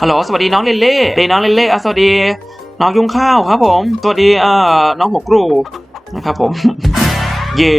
ฮัลโหลสวัสดีน้องเลนเล่เดน้องเลนเล่อะสวัสดี น้องยุงข้าวครับผมสวัสดีเอ่อน้องหัวกรูนะครับผม เย้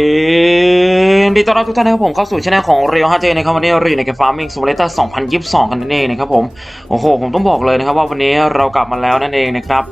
ดีต้อนรับทุกท่านนะครับผมเข้าสู่ช่องของเรียวฮาเจนะครับวันนี้เราอยู่ในเกม Farming Simulator 2022 กันนั่นเองนะครับผมโอ้โหผมต้องบอกเลยนะครับว่าวันนี้เรากลับมาแล้วนั่นเองนะครับ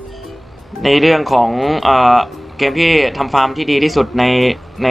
ในเรื่องของเอ่อเกมที่ทำฟาร์มที่ดีที่สุดในใน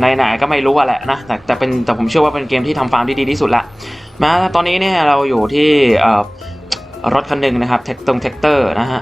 ในไหนก็ไม่รู้อะแหละนะแต่แต่เป็นแต่ผมเชื่อว่าเป็นเกมที่ทำฟาร์มที่ดีที่สุดละ มาตอนนี้เนี่ยเราอยู่ที่รถคันหนึ่งนะครับเทคตรงเทคเตอร์นะฮะ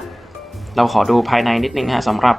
เราขอดูภายในนิดนึงนะฮะสำหรับ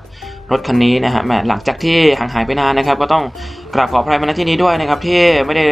รถคันนี้นะฮะแหมหลังจากที่ห่างหายไปนานนะครับ ก็ต้องกราบขออภัยมาณที่นี้ด้วยนะครับ ที่ไม่ได้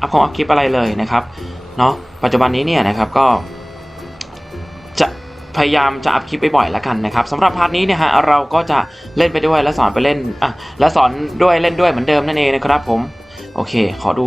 อัพของอัพคลิปอะไรเลยนะครับเนาะปัจจุบันนี้เนี่ยนะครับก็ จะพยายามจะอัพคลิปไปบ่อยๆแล้วกันนะครับสำหรับพาร์ทนี้เนี่ยฮะเราก็จะเล่นไปด้วยและสอนไปเล่นอะและสอนด้วยเล่นด้วยเหมือนเดิมนั่นเองนะครับผมโอเค ขอดู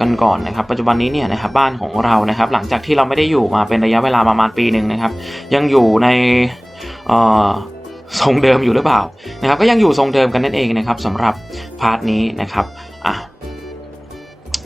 กันก่อนนะครับ ปัจจุบันนี้เนี่ยนะครับบ้านของเรานะครับ หลังจากที่เราไม่ได้อยู่มาเป็นระยะเวลาประมาณปีหนึ่งนะครับ ยังอยู่ในทรงเดิมอยู่หรือเปล่านะครับ ก็ยังอยู่ทรงเดิมกันนั่นเองนะครับสำหรับพาร์ทนี้นะครับอะ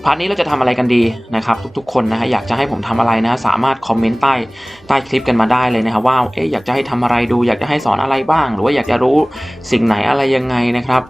พาร์ทนี้เราจะทำอะไรกันดีนะครับ ทุกๆคนนะฮะอยากจะให้ผมทำอะไรนะสามารถคอมเมนต์ใต้ใต้คลิปกันมาได้เลยนะครับว่าเอ๊ะอยากจะให้ทำอะไรดู อยากจะให้สอนอะไรบ้าง หรือว่าอยากจะรู้สิ่งไหนอะไรยังไงนะครับ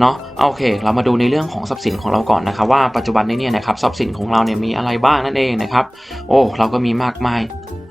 เนาะโอเค เรามาดูในเรื่องของทรัพย์สินของเราก่อนนะครับว่าปัจจุบันนี้เนี่ยนะครับทรัพย์สินของเราเนี่ยมีอะไรบ้างนั่นเองนะครับ โอ้เราก็มีมากมาย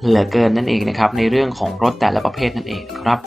เหลือเกินนั่นเองนะครับในเรื่องของรถแต่ละประเภทนั่นเองครับ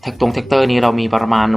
แท็กตรงแท็กเตอร์นี้เรามีประมาณ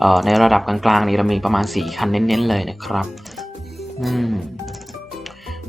เอ่อในระดับกลางๆนี่เรามีประมาณ 4 คันเน้นๆเลยนะครับอืม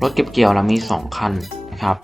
รถเก็บเกี่ยวเรามี 2 คันนะครับ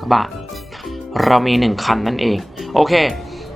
กระบะเรามี 1 คันนั่นเอง โอเค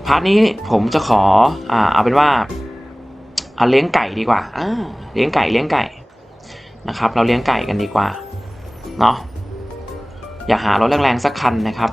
พาร์ทนี้ผมจะขออ่าเอาเป็นว่าเอาเลี้ยงไก่ดีกว่าอ่าเลี้ยงไก่เลี้ยงไก่นะครับ เราเลี้ยงไก่กันดีกว่าเนาะอยากหารถแรงๆสักคันนะครับ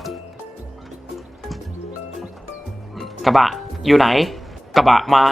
กระบะอยู่ไหน กระบะมา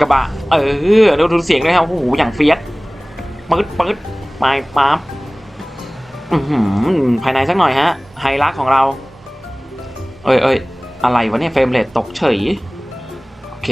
กระบะ เออเดี๋ยวดูเสียงด้วยครับโอ้โหอย่างเฟียสปื๊ดปื๊ดไปปั๊บอือหือภายในสักหน่อยฮะไฮไลท์ของเรา เอ้ยเอ้ย อะไรวะเนี่ยเฟรมเรทตกเฉย โอเค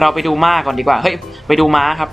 เราไปดูม้าก่อนดีกว่า เฮ้ย ไปดูม้าครับ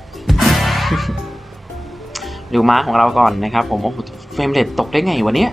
ดูม้าของเราก่อนนะครับ ผม โอ้โห เฟรมเรทตกได้ไงวะเนี่ย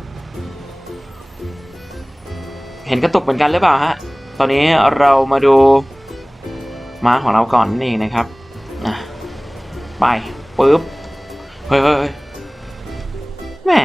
เห็นกระตุกเหมือนกันหรือเปล่าฮะ ตอนนี้เรามาดูม้าของเราก่อนนั่นะครับอะไปปึ๊บ เฮ้ยเฮ้ยแม่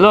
โล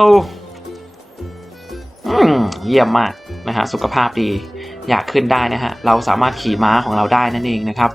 เยี่ยมมากนะฮะสุขภาพดีอยากขึ้นได้นะฮะเราสามารถขี่ม้าของเราได้นั่นเองนะครับ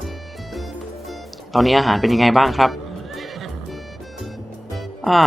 ตอนนี้อาหารเป็นยังไงบ้างครับอ่า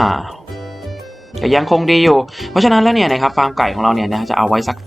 แต่ยังคงดีอยู่ เพราะฉะนั้นแล้วเนี่ยนะครับฟาร์มไก่ของเราเนี่ยนะจะเอาไว้สัก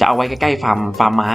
จะเอาไว้ใกล้ๆฟาร์มฟาร์มม้า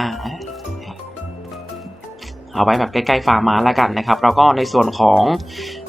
เอาไว้แบบใกล้ๆฟาร์มมาแล้วกันนะครับ แล้วก็ในส่วนของ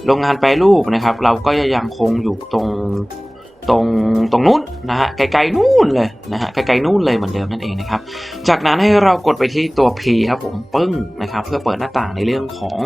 โรงงานแปรรูปนะครับ เราก็ยังคงอยู่ตรง ตรงตรงนู้นนะฮะไกลๆนู่นเลยนะฮะไกลๆนู่นเลยเหมือนเดิมนั่นเองนะครับ จากนั้นให้เรากดไปที่ตัว P ครับผมปึ้งนะครับ เพื่อเปิดหน้าต่างในเรื่องของ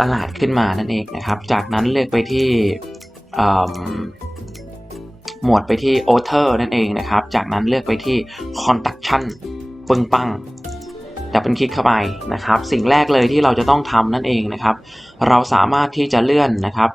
ตลาดขึ้นมานั่นเองนะครับ จากนั้นเลือกไปที่หมวดไปที่ o t e r นั่นเองนะครับ จากนั้นเลือกไปที่ Conduction ปึ้งปังดับเบิลคลิกเข้าไปนะครับ สิ่งแรกเลยที่เราจะต้องทำนั่นเองนะครับ เราสามารถที่จะเลื่อนนะครับ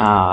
อ่า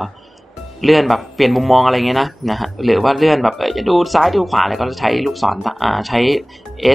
เลื่อนแบบเปลี่ยนมุมมองอะไรเงี้ยนะนะฮะหรือว่าเลื่อนแบบเอจะดูซ้ายดูขวาอะไรก็ใช้ลูกศรอ่าใช้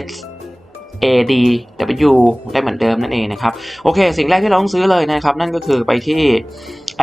S A D W ได้เหมือนเดิมนั่นเองนะครับ โอเค สิ่งแรกที่เราต้องซื้อเลยนะครับ นั่นก็คือไปที่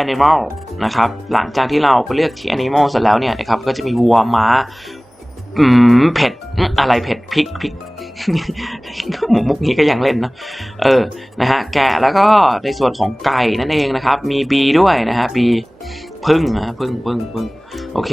Animal นะครับ หลังจากที่เราไปเลือกที่ Animal เสร็จแล้วเนี่ยนะครับ ก็จะมีวัวม้า อืมเผ็ดอะไรเผ็ดพริกพริกหมูมุกนี้ก็ยังเล่นนะ เออ นะฮะ แกะแล้วก็ในส่วนของไก่นั่นเองนะครับ มี B ด้วยนะฮะ B พึ่งนะพึ่งพึ่งพึ่งโอเค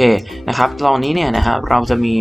นะครับตอนนี้เนี่ยนะครับเราจะมี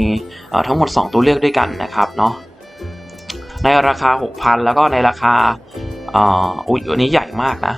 ทั้งหมด 2 ตัวเลือกด้วยกันนะครับเนาะในราคา 6,000 แล้วก็ในราคาอุ้ยอันนี้ใหญ่มากนะ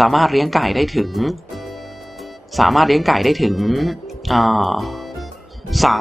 สามารถเลี้ยงไก่ได้ถึง สามารถเลี้ยงไก่ได้ถึงเอ่อ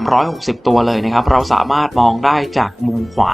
360 ตัวเลยนะครับ เราสามารถมองได้จากมุมขวา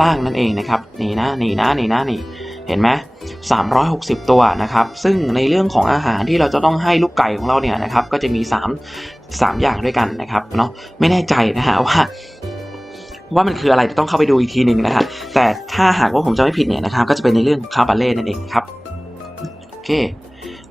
ล่างนั่นเองนะครับ นี่นะ นี่นะ นี่นะ นี่ เห็นไหม360 ตัวนะครับ ซึ่งในเรื่องของอาหารที่เราจะต้องให้ลูกไก่ของเราเนี่ยนะครับ ก็จะมี 3 3 อย่างด้วยกันนะครับเนาะ ไม่แน่ใจนะฮะว่าว่ามันคืออะไรจะต้องเข้าไปดูอีกทีหนึ่งนะฮะ แต่ถ้าหากว่าผมจะไม่ผิดเนี่ยนะครับ ก็จะเป็นในเรื่องของคาบาเล่นั่นเองครับ โอเค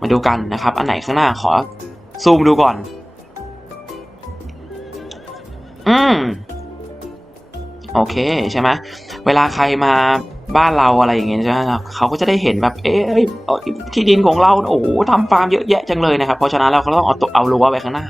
มาดูกันนะครับ อันไหนข้างหน้าขอซูมดูก่อน อืม โอเคใช่ไหม เวลาใครมา บ้านเราอะไรอย่างเงี้ยใช่ไหมครับเขาก็จะได้เห็นแบบเอ๊ะเอ้ยที่ดินของเราโอ้โหทำฟาร์มเยอะแยะจังเลยนะครับเพราะฉะนั้นเราก็ต้องเอาตัวเอารั้วไว้ข้างหน้า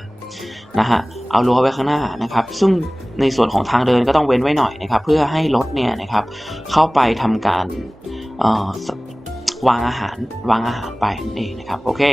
นะฮะเอารั้วไว้ข้างหน้านะครับ ซึ่งในส่วนของทางเดินก็ต้องเว้นไว้หน่อยนะครับ เพื่อให้รถเนี่ยนะครับเข้าไปทำการวางอาหารวางอาหารไปนั่นเองนะครับโอเค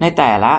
ในแต่ละ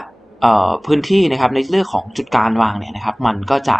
พื้นที่นะครับในเรื่องของจุดการวางเนี่ยนะครับมันก็จะ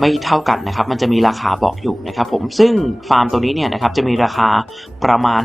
ไม่เท่ากันนะครับ มันจะมีราคาบอกอยู่นะครับผมซึ่งฟาร์มตัวนี้เนี่ยนะครับจะมีราคาประมาณ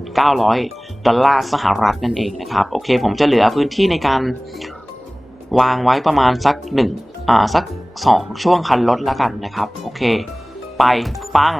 7,900ดอลลาร์สหรัฐนั่นเองนะครับโอเค ผมจะเหลือพื้นที่ในการวางไว้ประมาณสัก1อ่าสัก 2 ช่วงคันรถแล้วกันนะครับ โอเค ไปปั้ง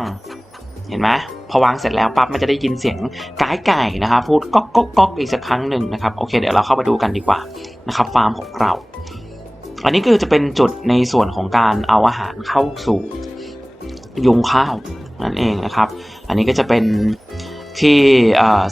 เห็นไหม พอวางเสร็จแล้วปั๊บมันจะได้ยินเสียงกายไก่นะครับพูดก๊อกก๊อกก๊อกอีกสักครั้งหนึ่งนะครับโอเคเดี๋ยวเราเข้ามาดูกันดีกว่านะครับฟาร์มของเรา อันนี้คือจะเป็นจุดในส่วนของการเอาอาหารเข้าสู่ยุงข้าวนั่นเองนะครับ อันนี้ก็จะเป็นที่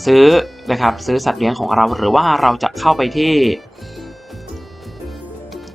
ซื้อนะครับซื้อสัตว์เลี้ยงของเราหรือว่าเราจะเข้าไปที่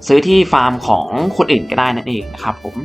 ซื้อที่ฟาร์มของคนอื่นก็ได้นั่นเองนะครับผม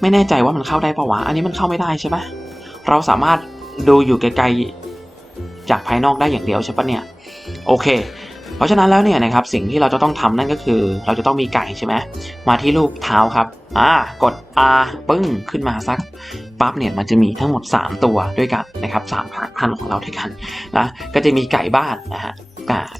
ไม่แน่ใจว่ามันเข้าได้ปะวะอันนี้มันเข้าไม่ได้ใช่ไหมเราสามารถ ดูอยู่ไกลๆจากภายนอกได้อย่างเดียวใช่ปะเนี่ยโอเค เพราะฉะนั้นแล้วเนี่ยนะครับสิ่งที่เราจะต้องทำนั่นก็คือ เราจะต้องมีไก่ใช่ไหมมาที่รูปเท้าครับอ่ากด R ปึ้งขึ้นมาสักปั๊บเนี่ยมันจะมีทั้งหมด 3 ตัวด้วยกันนะครับสามพันของเราด้วยกันนะก็จะมีไก่บ้านนะฮะ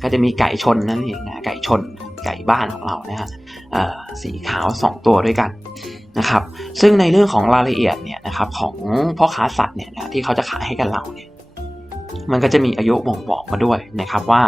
ก็จะมีไก่ชนนั่นเองนะไก่ชน ไก่บ้านของเรานะฮะสีขาว 2 ตัวด้วยกันนะครับซึ่งในเรื่องของรายละเอียดเนี่ยนะครับของพ่อค้าสัตว์เนี่ยนะที่เขาจะขายให้กับเราเนี่ยมันก็จะมีอายุบ่งบอกมาด้วยนะครับว่า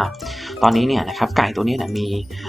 ตอนนี้เนี่ยนะครับไก่ตัวนี้เนี่ยมี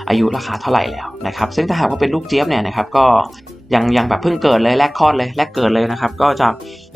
อายุราคาเท่าไหร่แล้วนะครับซึ่งถ้าหากว่าเป็นลูกเจี๊ยบเนี่ยนะครับก็ยังยังแบบเพิ่งเกิดเลยแรกคลอดเลยแรกเกิดเลยนะครับก็จะ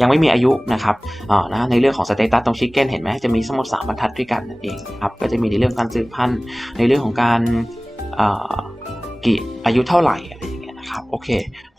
ยังไม่มีอายุนะครับอ่านะในเรื่องของสเตตัสตรงชิคเก้นเห็นไหมจะมีสมมติ3บรรทัดด้วยกันนั่นเองครับก็จะมีในเรื่องการสืบพันธุ์ในเรื่องของการ กี่อายุเท่าไหร่อะไรอย่างเงี้ยนะครับโอเค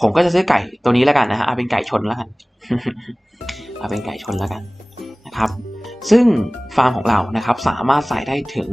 ผมก็จะซื้อไก่ตัวนี้แล้วกันนะฮะเอาเป็นไก่ชนแล้วกันเอาเป็นไก่ชนแล้วกันนะครับ ซึ่งฟาร์มของเรานะครับ สามารถใส่ได้ถึง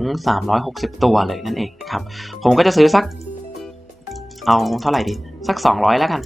360 ตัวเลยนั่นเองนะครับ ผมก็จะซื้อสัก เอาเท่าไหร่ดี สัก 200 แล้วกัน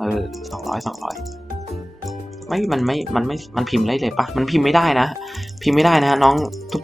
เออ200 200ไม่มันไม่ มันไม่ มันพิมพ์ได้เลยปะมันพิมพ์ไม่ได้นะ พิมพ์ไม่ได้นะฮะน้อง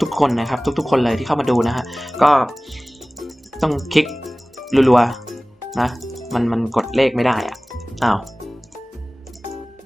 ทุก ๆ คนนะครับ ทุก ๆ คนเลยที่เข้ามาดูนะฮะ ก็ ต้องคลิกรัวๆนะ มันมันกดเลขไม่ได้อะอ้าว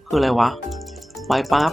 คืออะไรวะไปปั๊บ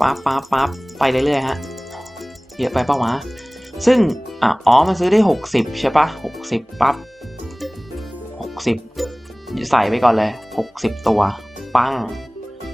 ปั๊บปั๊บปั๊บไปเรื่อยๆฮะเยอะไปปะวะซึ่งอ๋อมันซื้อได้ 60 ใช่ปะ60 ปั๊บ 60 ใส่ไปก่อนเลย 60 ตัว ปั้ง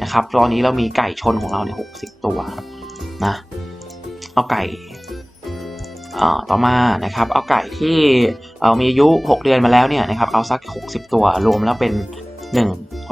นะครับ ตอนนี้เรามีไก่ชนของเราเนี่ย60 ตัวนะ เอาไก่ ต่อมานะครับเอาไก่ที่เอ่อมีอายุ 6 เดือนมาแล้วเนี่ยนะครับเอาสัก 60 ตัวรวมแล้วเป็น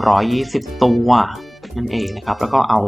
120 ตัวนั่นเองนะครับแล้วก็เอา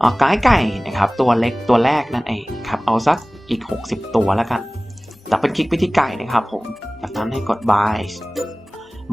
เอาไก่ไก่นะครับตัวเล็กตัวแรกนั่นเองครับเอาสักอีก 60 ตัวแล้วกันดับเบิลคลิกไปที่ไก่นะครับผมจากนั้นให้กด buy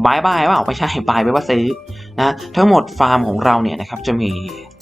buy buy ว่าไม่ใช่ buy ไปว่าซื้อนะทั้งหมดฟาร์มของเราเนี่ยนะครับจะมี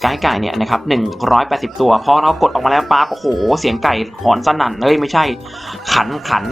ไก่ไก่เนี่ยนะครับ180 ตัวพอเรากดออกมาแล้วปั๊บโอ้โห เสียงไก่หอนสนั่นเอ้ยไม่ใช่ขันขัน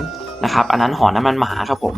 นะครับอันนั้นหอนน้ำมันหมาครับผม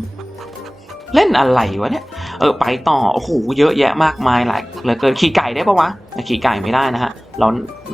เล่นอะไรวะเนี่ยเออไปต่อโอ้โหเยอะแยะมากมายหลายเหลือเกินขี่ไก่ได้ปะวะขี่ไก่ไม่ได้นะฮะเรา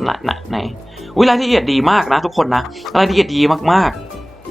ไหนไหนไหนวิรายละเอียดดีมากนะทุกคนนะรายละเอียดดีมาก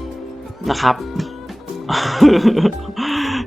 ๆนะครับ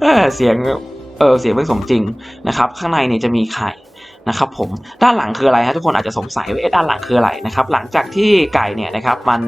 เออเสียงเออเสียงไม่สมจริงนะครับ ข้างในเนี่ยจะมีไข่ นะครับผมด้านหลังคืออะไรฮะทุกคนอาจจะสงสัยว่าเอ๊ะด้านหลังคืออะไรนะครับหลังจากที่ไก่เนี่ยนะครับมัน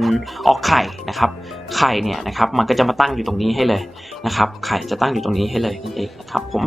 ออกไข่นะครับไข่เนี่ยนะครับมันก็จะมาตั้งอยู่ตรงนี้ให้เลยนะครับไข่จะตั้งอยู่ตรงนี้ให้เลยนั่นเองนะครับผม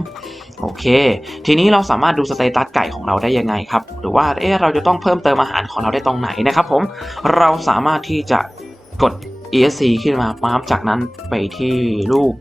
โอเค ทีนี้เราสามารถดูสเตตัสไก่ของเราได้ยังไงครับหรือว่าเอ๊ะเราจะต้องเพิ่มเติมอาหารของเราได้ตรงไหนนะครับผมเราสามารถที่จะกด ESC ขึ้นมาปั๊บจากนั้นไปที่รูป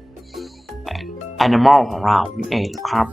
Animal ของเรานั่นเองครับ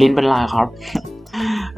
ลิ้นเป็นลายครับ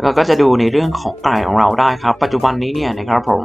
เราก็จะดูในเรื่องของไก่ของเราได้ครับ ปัจจุบันนี้เนี่ยนะครับผม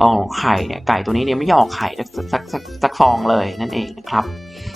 ออไข่เนี่ยไก่ตัวนี้เนี่ยไม่ยออกไข่สักสักสักสักฟองเลยนั่นเองนะครับ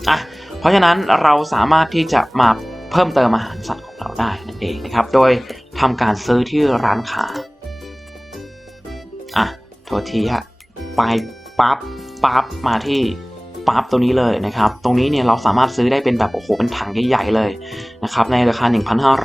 อะเพราะฉะนั้นเราสามารถที่จะมาเพิ่มเติมอาหารสัตว์ของเราได้นั่นเองนะครับ โดยทำการซื้อที่ร้านค้าอะโทษทีฮะไปปั๊บปั๊บมาที่ ปั๊บตัวนี้เลยนะครับ ตรงนี้เนี่ยเราสามารถซื้อได้เป็นแบบโอ้โหเป็นถังใหญ่ๆเลยนะครับในราคา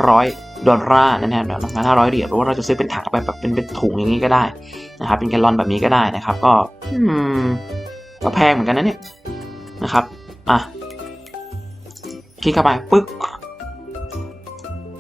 1,500 ดอลลาร์นะฮะพันหละ1,500เหรียญหรือว่าเราจะซื้อเป็นถังแบบแบบเป็นเป็นถุงอย่างนี้ก็ได้นะครับเป็นแกลลอนแบบนี้ก็ได้นะครับ ก็อืมก็แพงเหมือนกันนะเนี่ยนะครับอะคลิกเข้าไปปึ๊ก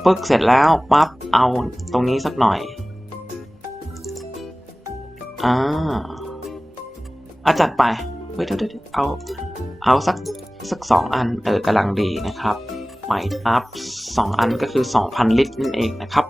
ปึ๊กเสร็จแล้วปั๊บเอาตรงนี้สักหน่อยอ่าอาจัดไป เฮ้ยเดี๋ยวเอา เอาสักสักสองอันเออกำลังดีนะครับใหม่อัพสองอันก็คือ 2,000 ลิตรนั่นเองนะครับ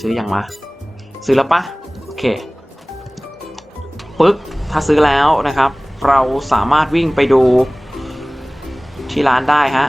ซื้ออยังมา ซื้อแล้วปะโอเคปึ๊กถ้าซื้อแล้วนะครับ เราสามารถวิ่งไปดูที่ร้านได้ฮะ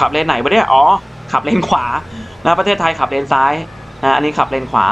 ขับเลนไหนวะเนี่ยอ๋อ ขับเลนขวานะประเทศไทยขับเลนซ้ายนะอันนี้ขับเลนขวา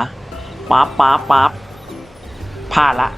ปั๊บปั๊บปั๊บพลาดละ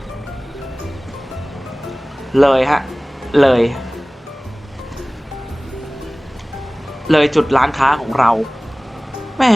เลยฮะ เลย เลยจุดร้านค้าของเรา แม่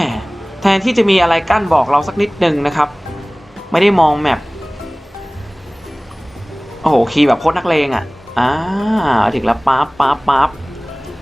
แทนที่จะมีอะไรกั้นบอกเราสักนิดนึงนะครับ ไม่ได้มองแมพโอ้โหขี่แบบโคตรนักเลงอะอ่าถึงแล้วปั๊บปั๊บปั๊บ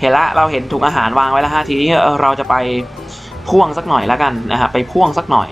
เห็นละเราเห็นถุงอาหารวางไว้แล้วฮะทีนี้เราจะไปพ่วงสักหน่อยแล้วกันนะฮะไปพ่วงสักหน่อย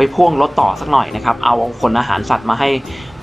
ไปพ่วงรถต่อสักหน่อยนะครับ เอาขนอาหารสัตว์มาให้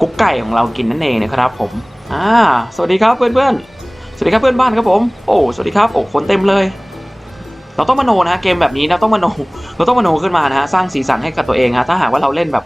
กุ๊กไก่ของเรากินนั่นเองนะครับผมอ่าสวัสดีครับเพื่อนๆ สวัสดีครับเพื่อนบ้านครับผม โอ้สวัสดีครับโอ้คนเต็มเลย เราต้องมโนนะฮะเกมแบบนี้เราต้องมโน เราต้องมโนขึ้นมานะฮะสร้างสีสันให้กับตัวเองฮะถ้าหากว่าเราเล่นแบบ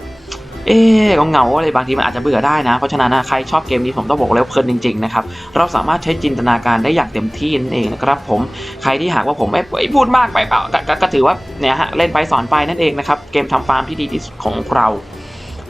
เอ๊ะเงาอะไรบางทีมันอาจจะเบื่อได้นะ เพราะฉะนั้นนะใครชอบเกมนี้ผมต้องบอกเลยว่าเพลินจริงๆนะครับ เราสามารถใช้จินตนาการได้อย่างเต็มที่นั่นเองนะครับผม ใครที่หากว่าผมไม่พูดมากไปเปล่า ก็ก็ก็ถือว่าเนี่ยฮะเล่นไปสอนไปนั่นเองนะครับ เกมทำฟาร์มที่ดีที่สุดของเรา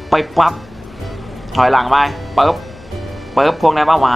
ไปปั๊บถอยหลังไปปึ๊บปึ๊บพวงได้ปะหวา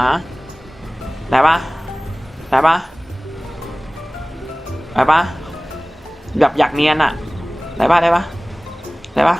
ได้ปะได้ปะได้ปะแบบอยากเนียนอะได้ปะได้ปะได้ปะ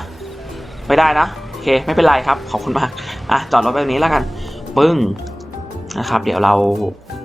ไม่ได้นะโอเคไม่เป็นไรครับขอบคุณมากอะจอดรถแบบนี้แล้วกัน ปึ้งนะครับ เดี๋ยวเรา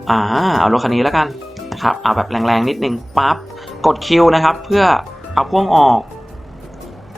อ่าเอารถคันนี้แล้วกันนะครับเอาแบบแรงๆนิดนึงปั๊บกดคิวนะครับ เพื่อเอาพ่วงออก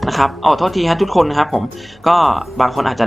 นะครับอ๋อโทษทีฮะทุกคนนะครับ ผมก็บางคนอาจจะ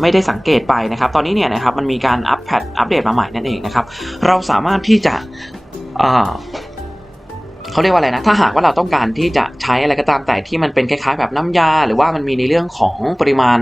ไม่ได้สังเกตไปนะครับ ตอนนี้เนี่ยนะครับมันมีการอัปแพดอัปเดตมาใหม่นั่นเองนะครับ เราสามารถที่จะ เขาเรียกว่าอะไรนะ ถ้าหากว่าเราต้องการที่จะใช้อะไรก็ตามแต่ที่มันเป็นคล้ายๆ แบบน้ำยา หรือว่ามันมีในเรื่องของปริมาณ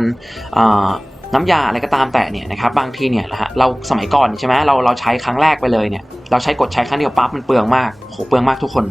น้ำยาอะไรก็ตามแต่เนี่ยนะครับบางทีเนี่ยนะฮะเราสมัยก่อนใช่ไหมเราเราใช้ครั้งแรกไปเลยเนี่ยเราใช้กดใช้ครั้งเดียวปั๊บมันเปลืองมากโหเปลืองมากทุกคน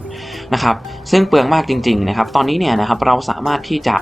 นะครับซึ่งเปลืองมากจริงๆนะครับตอนนี้เนี่ยนะครับเราสามารถที่จะ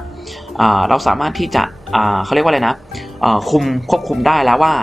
เราสามารถที่จะเขาเรียกว่าอะไรนะคุมควบคุมได้แล้วว่า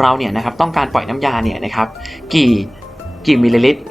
เราเนี่ยนะครับต้องการปล่อยน้ำยาเนี่ยนะครับกี่กี่มิลลิลิตร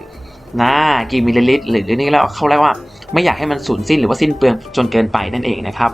นะกี่มิลลิลิตรหรือนี่แล้วเขาเรียกว่าไม่อยากให้มันสูญสิ้นหรือว่าสิ้นเปลืองจนเกินไปนั่นเองนะครับ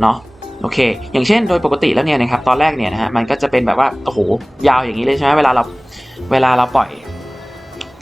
เนาะโอเค อย่างเช่นโดยปกติแล้วเนี่ยนะครับตอนแรกเนี่ยนะฮะมันก็จะเป็นแบบว่าโอ้โหยาวอย่างนี้เลยใช่ไหมเวลาเราเวลาเราปล่อย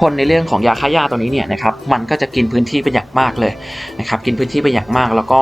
พ่นในเรื่องของยาฆ่าหญ้าตัวนี้เนี่ยนะครับมันก็จะกินพื้นที่ไปอย่างมากเลยนะครับกินพื้นที่ไปอย่างมากแล้วก็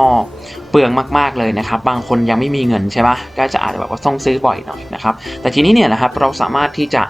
เปลืองมากๆเลยนะครับ บางคนยังไม่มีเงินใช่ปะก็จะอาจจะแบบว่าต้องซื้อบ่อยหน่อยนะครับแต่ทีนี้เนี่ยนะครับเราสามารถที่จะ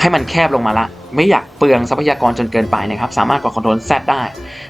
ให้มันแคบลงมาละ ไม่อยากเปลืองทรัพยากรจนเกินไปนะครับ สามารถกดคอนโทรล Z ได้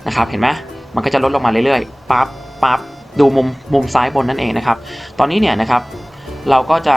นะครับ เห็นไหมมันก็จะลดลงมาเรื่อยๆ ปั๊บ ปั๊บ ดูมุมมุมซ้ายบนนั่นเองนะครับ ตอนนี้เนี่ยนะครับ เราก็จะ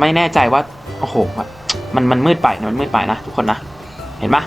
ไม่แน่ใจว่า โอ้โห มันมันมืดไป มันมืดไปนะทุกคนนะ เห็นไหม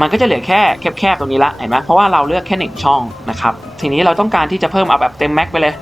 มันก็จะเหลือแค่แคบๆตรงนี้ละ เห็นไหมเพราะว่าเราเลือกแค่หนึ่งช่องนะครับ ทีนี้เราต้องการที่จะเพิ่มเอาแบบเต็มแม็กไปเลย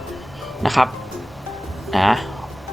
นะครับ นะ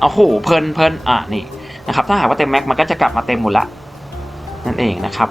โอ้โห เพลินเพลินอะนี่ นะครับถ้าหากว่าเต็มแม็กมันก็จะกลับมาเต็มหมดละนั่นเองนะครับ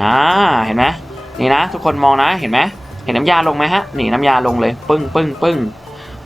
อ่าเห็นไหมนี่นะ ทุกคนมองนะเห็นไหมเห็นน้ำยาลงไหมฮะนี่น้ำยาลงเลย ปึ้งปึ้งปึ้ง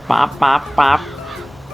ปั๊บปั๊บปั๊บ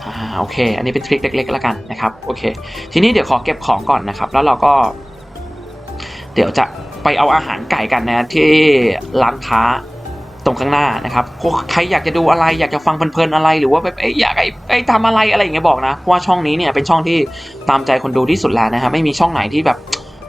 อ่าโอเค อันนี้เป็นทริคเล็กๆแล้วกันนะครับโอเค ทีนี้เดี๋ยวขอเก็บของก่อนนะครับ แล้วเราก็ เดี๋ยวจะไปเอาอาหารไก่กันนะที่ร้านค้า ตรงข้างหน้านะครับใครอยากจะดูอะไรอยากจะฟังเพลินๆอะไรหรือว่าแบบอยากไอ้ทำอะไรอะไรอย่างเงี้ยบอกนะเพราะว่าช่องนี้เนี่ยเป็นช่องที่ตามใจคนดูที่สุดแล้วนะครับไม่มีช่องไหนที่แบบ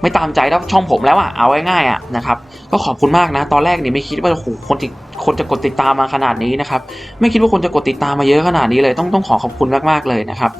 ไม่ตามใจแล้วช่องผมแล้วอะเอาง่ายๆอะนะครับก็ขอบคุณมากนะ ตอนแรกเนี่ยไม่คิดว่าโหคนติดคนจะกดติดตามมาขนาดนี้นะครับไม่คิดว่าคนจะกดติดตามมาเยอะขนาดนี้เลย ต้องต้องขอขอบคุณมากๆเลยนะครับ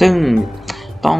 ซึ่งต้อง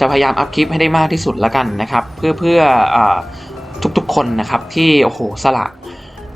จะพยายามอัพคลิปให้ได้มากที่สุดแล้วกันนะครับ เพื่อเพื่อทุกๆคนนะครับที่โอ้โหสละ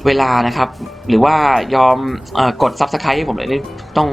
เวลานะครับ หรือว่ายอมอกด subscribe ให้ผมเลยนี่ต้อง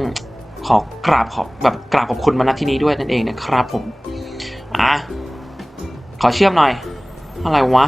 ขอกราบขอบแบบกราบขอบคุณมาณที่นี้ด้วยนั่นเองนะครับผมอะขอเชื่อมหน่อย อะไรวะ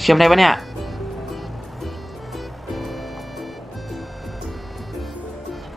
เชื่อมได้ปะเนี่ย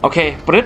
โอเคปรึ๊ด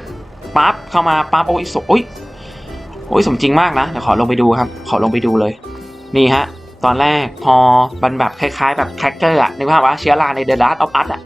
ปั๊บเข้ามาปั๊บโอ้ยสโอ้ยโอ้ยสมจริงมากนะเดี๋ยวขอลงไปดูครับ ขอลงไปดูเลย นี่ฮะ ตอนแรกพอมันแบบคล้ายๆ แบบแคคเกอร์อะนึกภาพว่าเชื้อราในเดอะดัตออฟอัตอะ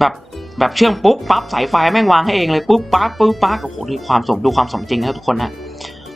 แบบแบบเชื่อมปุ๊บปั๊บสายไฟแม่งวางให้เองเลยปุ๊บปั๊บปุ๊บปั๊บโอ้โหดูความสมดูความสมจริงนะทุกคนนะ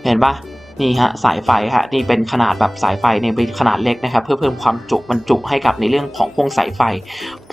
เห็นปะนี่ฮะสายไฟฮะนี่เป็นขนาดแบบสายไฟเนี่ยเป็นขนาดเล็กนะครับ เพื่อเพิ่มความจุบรรจุให้กับในเรื่องของพวงสายไฟ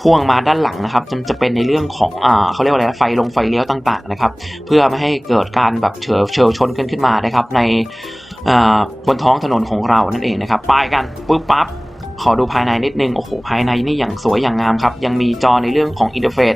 พ่วงมาด้านหลังนะครับจะจะเป็นในเรื่องของอ่าเขาเรียกว่าอะไรไฟลงไฟเลี้ยวต่างๆนะครับ เพื่อไม่ให้เกิดการแบบเฉียวเฉียชนกันขึ้นมานะครับใน บนท้องถนนของเรานั่นเองนะครับไปกันปุ๊บปั๊บขอดูภายในนิดนึง โอ้โห ภายในนี่อย่างสวยอย่างงามครับ ยังมีจอในเรื่องของอินเทอร์เฟซ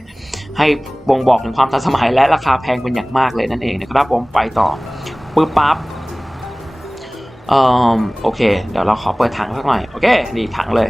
ให้บ่งบอกถึงความทันสมัยและราคาแพงเป็นอย่างมากเลยนั่นเองนะครับผมไปต่อปุ๊บปั๊บเอ่อโอเค เดี๋ยวเราขอเปิดถังสักหน่อย โอเค นี่ถังเลย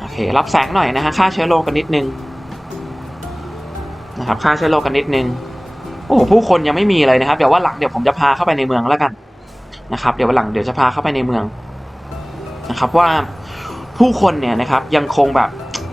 โอเค รับแสงหน่อยนะฮะ ค่าเชื้อโรคกันนิดนึงนะครับ ค่าเชื้อโรคกันนิดนึง โอ้โห ผู้คนยังไม่มีเลยนะครับ เดี๋ยวว่าหลังเดี๋ยวผมจะพาเข้าไปในเมืองแล้วกัน นะครับเดี๋ยววันหลังเดี๋ยวจะพาเข้าไปในเมืองนะครับว่าผู้คนเนี่ยนะครับยังคงแบบ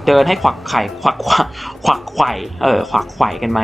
เดินให้ขวักไข่ขวักขวักขวักไข่เออขวักไข่กันไหม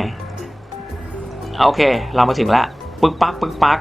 โอเค เรามาถึงแล้วปึ๊กปักปึ๊กปัก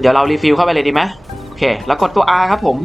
เดี๋ยวเรารีฟิลเข้าไปเลยดีไหมโอเค แล้วกดตัว R ครับผม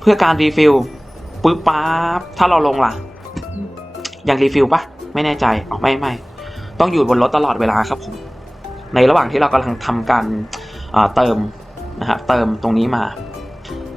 เพื่อการรีฟิลปึ๊บปั๊บถ้าเราลงล่ะ ยังรีฟิลปะไม่แน่ใจอ๋อไม่ไม่ต้องอยู่บนรถตลอดเวลาครับผม ในระหว่างที่เรากำลังทำการเติมนะครับเติมตรงนี้มา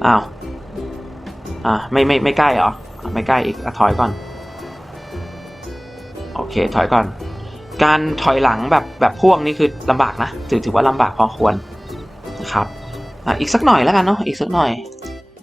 อ้าวอ่าไม่ไม่ไม่ใกล้เหรอไม่ใกล้อีกอถอยก่อนโอเคถอยก่อน การถอยหลังแบบแบบพ่วงนี่คือลำบากนะถือถือว่าลำบากพอควรนะครับอะอีกสักหน่อยแล้วกันเนาะอีกสักหน่อย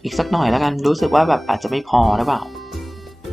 อีกสักหน่อยแล้วกันรู้สึกว่าแบบอาจจะไม่พอหรือเปล่า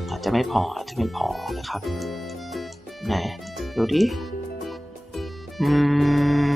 อาจจะไม่พออาจจะไม่พอนะครับไหนดูดิ อืม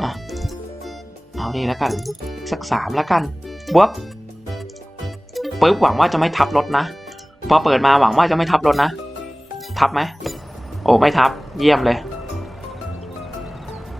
อะ เอานี่แล้วกัน สักสามแล้วกันบวบปึ๊บหวังว่าจะไม่ทับรถนะ พอเปิดมาหวังว่าจะไม่ทับรถนะ ทับไหม โอ้ไม่ทับ เยี่ยมเลย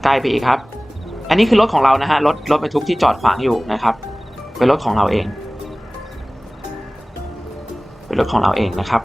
ใกล้ไปอีกครับ อันนี้คือรถของเรานะฮะ รถรถบรรทุกที่จอดขวางอยู่นะครับ เป็นรถของเราเอง เป็นรถของเราเองนะครับ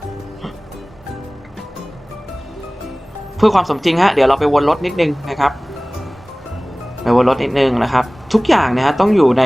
พื่อความสมจริงฮะเดี๋ยวเราไปวนรถนิดนึงนะครับไปวนรถนิดนึงนะครับ ทุกอย่างนะฮะต้องอยู่ใน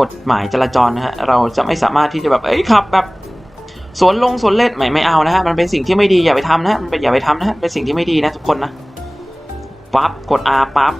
กฎหมายจราจรนะฮะเราจะไม่สามารถที่จะแบบเอ้ยขับแบบสวนลงสวนเล่นไม่ไม่เอานะฮะมันเป็นสิ่งที่ไม่ดีอย่าไปทำนะฮะมันเป็นอย่าไปทำนะฮะเป็นสิ่งที่ไม่ดีนะทุกคนนะปั๊บกด R ปั๊บ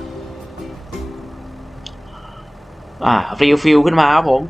อ่ารีฟิลขึ้นมาครับผม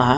อ่า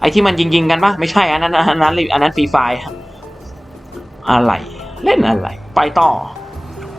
ไอที่มันยิงยิงๆกันปะไม่ใช่อันนั้นอันนั้นอันนั้นฟรีไฟอะไร เล่นอะไร ไปต่อ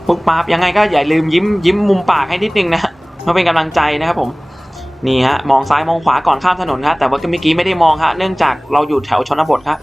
ปุ๊บปั๊บยังไงก็อย่าลืมยิ้มยิ้มมุมปากให้นิดนึงนะฮะเป็นกำลังใจนะครับผมนี่ฮะมองซ้ายมองขวาก่อนข้ามถนนครับแต่ว่าเมื่อกี้ไม่ได้มองฮะเนื่องจากเราอยู่แถวชนบทครับ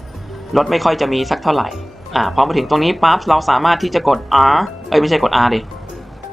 รถไม่ค่อยจะมีสักเท่าไหร่อ่าพอมาถึงตรงนี้ปั๊บเราสามารถที่จะกด R เอ้ยไม่ใช่กด R ดิ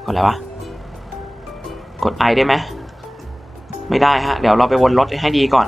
กดอะไรวะกด I ได้ไหมไม่ได้ฮะเดี๋ยวเราไปวนรถให้ดีก่อน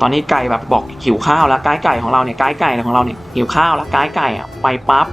ตอนนี้ไก่แบบบอกหิวข้าวแล้วไก่ไก่ของเราเนี่ยไก่ไก่ของเราเนี่ยหิวข้าวแล้วไก่ไก่อะไปปั๊บ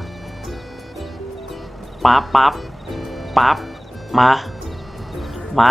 ปั๊บปั๊บปั๊บมา มา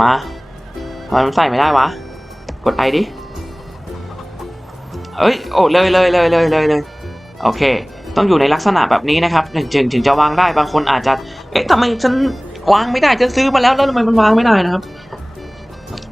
มามันใส่ไม่ได้วะ กดไอดิ เอ้ย โอ้เลยเลยเลยเลยเลยเลยโอเค ต้องอยู่ในลักษณะแบบนี้นะครับถึงถึงถึงจะวางได้บางคนอาจจะ เอ๊ะทำไมฉันวางไม่ได้ฉันซื้อมาแล้วแล้วทำไมมันวางไม่ได้นะครับ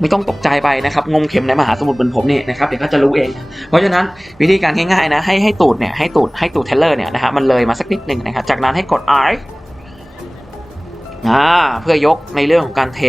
ไม่ต้องตกใจไปนะครับงมเข็มในมหาสมุทรบนผมนี่นะครับเดี๋ยวก็จะรู้เอง เพราะฉะนั้นวิธีการง่ายๆนะให้ให้ตูดเนี่ยให้ตูดให้ตูดเทเลอร์เนี่ยนะฮะมันเลยมาสักนิดหนึ่งนะครับจากนั้นให้กด R อ่าเพื่อยกในเรื่องของการเท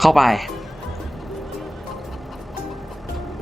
เข้าไป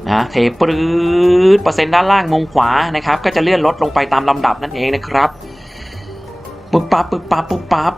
นะเทปรื๊ดเปอร์เซ็นต์ด้านล่างมุมขวานะครับ ก็จะเลื่อนลดลงไปตามลำดับนั่นเองนะครับปุ๊บปั๊บปุ๊บปั๊บปุ๊บปั๊บ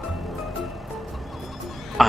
ไป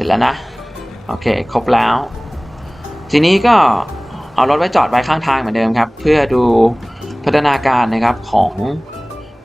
ร็จแล้วนะ โอเค ครบแล้ว ทีนี้ก็เอารถไว้จอดไว้ข้างทางเหมือนเดิมครับ เพื่อดูพัฒนาการนะครับของ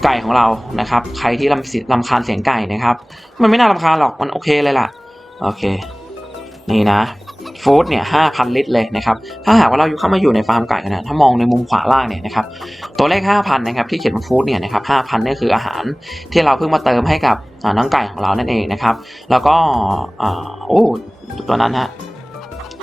ไก่ของเรานะครับ ใครที่ลำสิลำคาญเสียงไก่นะครับ มันไม่น่าลำคาญหรอกมันโอเคเลยล่ะ โอเค นี่นะ ฟู้ดเนี่ยห้าพันลิตรเลยนะครับ ถ้าหากว่าเราอยู่เข้ามาอยู่ในฟาร์มไก่นะถ้ามองในมุมขวาล่างเนี่ยนะครับ ตัวเลข 5,000นะครับที่เขียนว่าฟู้ดเนี่ยนะครับ5,000นี่คืออาหารที่เราเพิ่งมาเติมให้กับน้องไก่ของเรานั่นเองนะครับ แล้วก็โอ้ตัวนั้นฮะ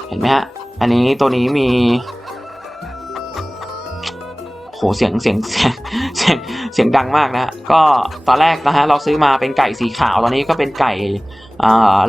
เห็นไหมฮะอันนี้ตัวนี้มีโหเสียงเสียงเสียงเสียงเสียงดังมากนะก็ตอนแรกนะฮะเราซื้อมาเป็นไก่สีขาวตอนนี้ก็เป็นไก่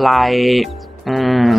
ลายอืม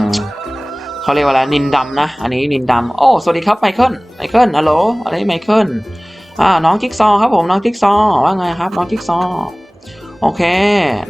เขาเรียกว่าอะไรนินดำนะ อันนี้นินดำโอ้ สวัสดีครับไมเคิล ไมเคิลฮัลโหลอะไรไมเคิล อ่า น้องจิ๊กซอครับผม น้องจิ๊กซอว่าไงครับ น้องจิ๊กซอ โอเค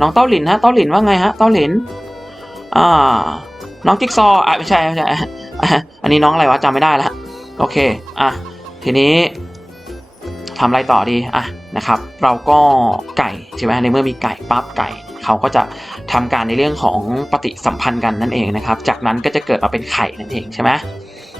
น้องเต้าหลินฮะ เต้าหลินว่าไงฮะ เต้าหลิน อ่า น้องจิ๊กซอ อะไม่ใช่ไม่ใช่ อันนี้น้องอะไรวะจำไม่ได้ละ โอเค อะ ทีนี้ทำอะไรต่อดี อะ นะครับ เราก็ไก่ใช่ไหมในเมื่อมีไก่ปั๊บไก่ เขาก็จะทำการในเรื่องของปฏิสัมพันธ์กันนั่นเองนะครับ จากนั้นก็จะเกิดมาเป็นไข่นั่นเองใช่ไหม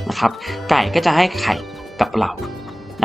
นะครับ ไก่ก็จะให้ไข่กับเรา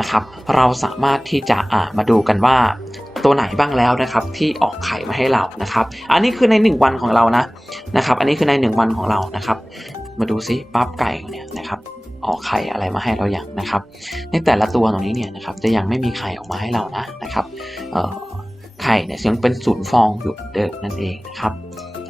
นะครับ เราสามารถที่จะอ่ามาดูกันว่าตัวไหนบ้างแล้วนะครับที่ออกไข่มาให้เรานะครับ อันนี้คือใน 1 วันของเรานะนะครับ อันนี้คือใน 1 วันของเรานะครับ มาดูซิปั๊บไก่เนี่ยนะครับออกไข่อะไรมาให้เราอย่างนะครับ ในแต่ละตัวตรงนี้เนี่ยนะครับจะยังไม่มีไข่ออกมาให้เรานะนะครับเอ่อ ไข่เนี่ยยังเป็นศูนย์ฟองอยู่เดิมนั่นเองนะครับ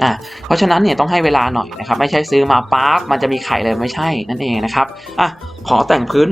อะเพราะฉะนั้นเนี่ยต้องให้เวลาหน่อยนะครับ ไม่ใช่ซื้อมาปั๊บมันจะมีไข่เลยไม่ใช่นั่นเองนะครับอะขอแต่งพื้น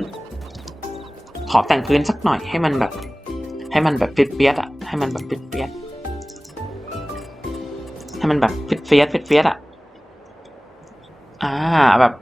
ขอแต่งพื้นสักหน่อยให้มันแบบ ให้มันแบบเฟียดๆอะให้มันแบบเฟียดๆให้มันแบบเฟียดเฟียดเฟียดอะอ่าแบบ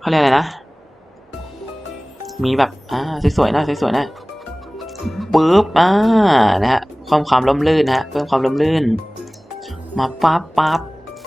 เขาเรียกอะไรนะ มีแบบอ่าสวยๆหน่อยสวยๆหน่อยปึ๊บอ่านะฮะ พิ่มความล้มลื่นนะฮะเพิ่มความล้มลื่น มาปั๊บปั๊บ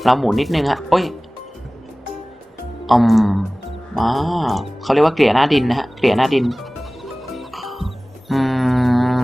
เราหมุนนิดนึงฮะโอ้ยอืมอ่าเขาเรียกว่าเกลี่ยหน้าดินนะฮะเกลี่ยหน้าดินอืม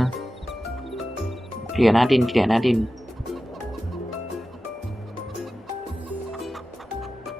เกลี่ยหน้าดินเกลี่ยหน้าดิน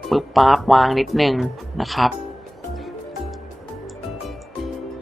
ปึ๊บปั๊บวางนิดนึงนะครับ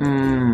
อืม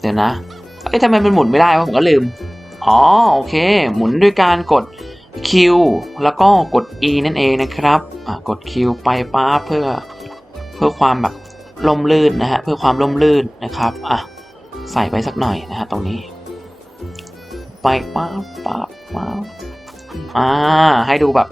เดี๋ยวนะ อ้ยทำไมมันหมุนไม่ได้วะผมก็ลืม อ๋อโอเค หมุนด้วยการกด Q แล้วก็กด E นั่นเองนะครับอ่ากด Q ไปป้าเพื่อเพื่อความแบบล่มลื่นนะฮะเพื่อความล่มลื่นนะครับอะใส่ไปสักหน่อยนะฮะตรงนี้ ไปป้าป้าป้าอ่าให้ดูแบบ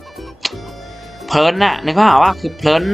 เพลินน่ะนึกภาพว่าคือเพลิน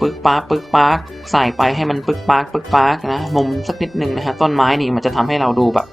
ปึกปากปึกปากใส่ไปให้มันปึกปากปึกปากนะมุมสักนิดนึงนะฮะต้นไม้นี่มันจะทำให้เราดูแบบ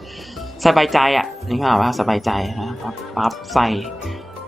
สบายใจอะนี่ก็ว่าสบายใจนะครับปั๊บใส่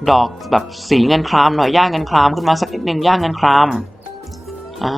ดอกแบบสีเงินครามหน่อยย่างเงินครามขึ้นมาสักนิดนึงย่างเงินครามอ่า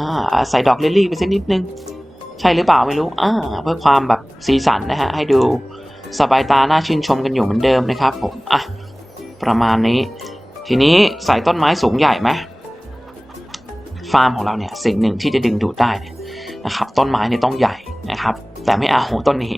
ใส่ดอกลิลลี่ไปสักนิดนึง ใช่หรือเปล่าไม่รู้อ่าเพื่อความแบบสีสันนะฮะให้ดูสบายตาน่าชื่นชมกันอยู่เหมือนเดิมนะครับผมอะประมาณนี้ ทีนี้ใส่ต้นไม้สูงใหญ่ไหม ฟาร์มของเราเนี่ยสิ่งหนึ่งที่จะดึงดูดได้นะครับต้นไม้เนี่ยต้องใหญ่นะครับ แต่ไม่เอาต้นนี้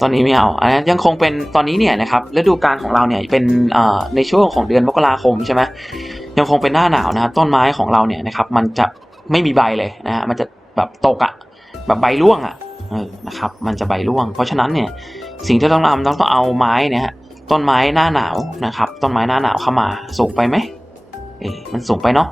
ต้นนี้ไม่เอาอันนั้นยังคงเป็นตอนนี้เนี่ยนะครับฤดูกาลของเราเนี่ยเป็นในช่วงของเดือนมกราคมใช่ไหมยังคงเป็นหน้าหนาวนะต้นไม้ของเราเนี่ยนะครับมันจะไม่มีใบเลยนะฮะมันจะแบบตกอะ่ะแบบใบร่วงอะ่ะเออนะครับมันจะใบร่วง เพราะฉะนั้นเนี่ยสิ่งที่ต้องทำต้องต้องเอาไม้เนี่ยฮะต้นไม้หน้าหนาวนะครับ ต้นไม้หน้าหนาวเข้ามาสูงไปไหมเอ๊ะมันสูงไปเนาะ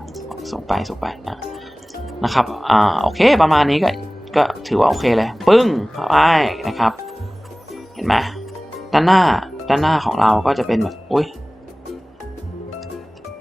ส่งไปส่งไปนะนะครับอ่าโอเคประมาณนี้ก็ก็ถือว่าโอเคเลย ปึ้งเข้าไปนะครับ เห็นไหมด้านหน้าด้านหน้าของเราก็จะเป็นแบบอุ้ย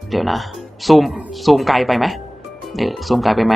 เดี๋ยวนะซูมซูมไกลไปไหมเดี๋ยวซูมไกลไปไหม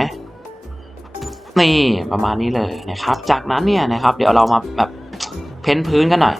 นี่ประมาณนี้เลยนะครับ จากนั้นเนี่ยนะครับ เดี๋ยวเรามาแบบเพ้นพื้นกันหน่อย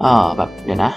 เอ่าแบบเดี๋ยวนะ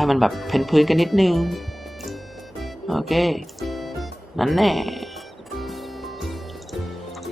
ให้มันแบบเพนพื้นกันนิดนึง โอเค นั่นแน่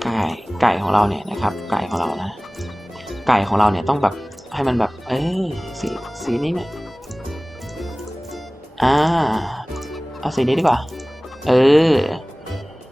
ไก่ไก่ของเราเนี่ยนะครับ ไก่ของเรานะ ไก่ของเราเนี่ยต้องแบบให้มันแบบ เออสีสีนี้เนี่ยอ่าเอาสีนี้ดีกว่า เออ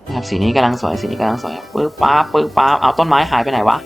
นะครับสีนี้กำลังสวยสีนี้กำลังสวยปึ๊บป๊าบปึ๊บป๊าบเอาต้นไม้หายไปไหนวะ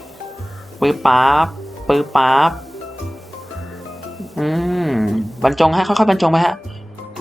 ปึ๊บป๊าบปึ๊บป๊าบ บรรจงให้ค่อยๆบรรจงไปฮะ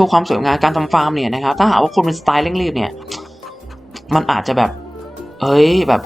พื่อความสวยงามการทำฟาร์มเนี่ยนะครับ ถ้าหากว่าคุณเป็นสไตล์เร่งรีบเนี่ย มันอาจจะแบบเอ้ยแบบ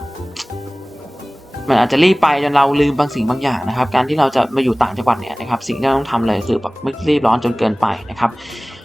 มันอาจจะรีบไปจนเราลืมบางสิ่งบางอย่างนะครับ การที่เราจะมาอยู่ต่างจังหวัดเนี่ยนะครับ สิ่งที่เราต้องทำเลยคือแบบไม่รีบร้อนจนเกินไปนะครับ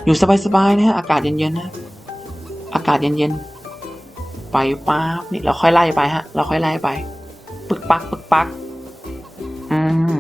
อยู่สบายๆนะฮะอากาศเย็นๆนะอากาศเย็นๆไปป้าบนี่เราค่อยไล่ไปฮะเราค่อยไล่ไปปึกปักปึกปักอืม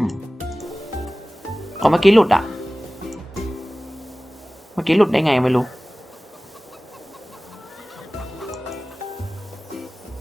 เอาเมื่อกี้หลุดอะ มื่อกี้หลุดได้ไงไม่รู้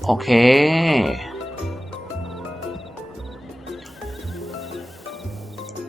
โอเค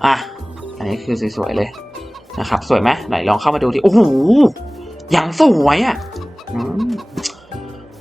อะ อันนี้คือสวยๆเลยนะครับ สวยไหมไหนลองเข้ามาดูที่โอ้โหอย่างสวยอะ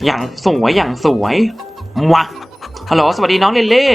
อย่างสวยอย่างสวยมวะฮัลโหลสวัสดีน้องเลเล่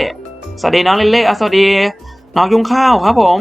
สวัสดีน้องเลเล่สวัสดีน้องยุงข้าวครับผม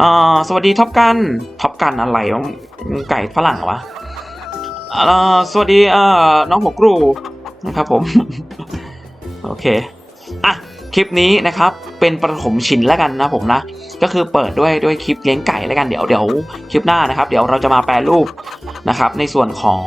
อ่าสวัสดีท็อปกันท็อปกันอะไรวะไก่ฝรั่งเหรอวะอ่าสวัสดีอ่อน้องหัวกรูนะครับผม โอเคอะคลิปนี้นะครับเป็นประถมชินแล้วกันนะผมนะ ก็คือเปิดด้วยด้วยคลิปเลี้ยงไก่แล้วกันเดี๋ยวเดี๋ยวคลิปหน้านะครับ เดี๋ยวเราจะมาแปลรูปนะครับ ในส่วนของ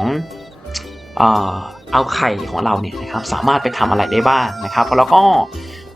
เอ่อเอาไข่ของเราเนี่ยนะครับสามารถไปทำอะไรได้บ้างนะครับแล้วก็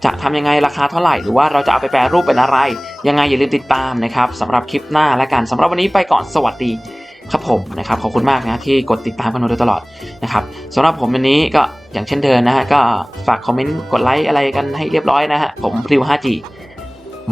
จะทำยังไงราคาเท่าไหร่ หรือว่าเราจะเอาไปแปลรูปเป็นอะไร ยังไงอย่าลืมติดตามนะครับสำหรับคลิปหน้าและกันสำหรับวันนี้ไปก่อนสวัสดีครับผมนะครับขอบคุณมากนะที่กดติดตามกันมาโดยตลอดนะครับสำหรับผมวันนี้ก็อย่างเช่นเดิมนะฮะก็ฝากคอมเมนต์กดไลค์อะไรกันให้เรียบร้อยนะฮะผมพริว 5G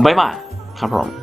บ๊ายบายครับผม